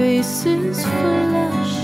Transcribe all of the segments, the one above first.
faces flush.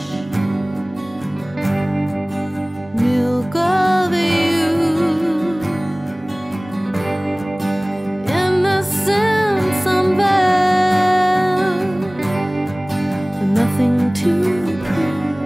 Milk of you innocence unveiled nothing to prove.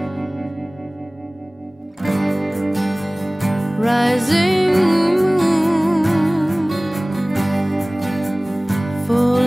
Rising moon. For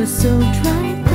was so tried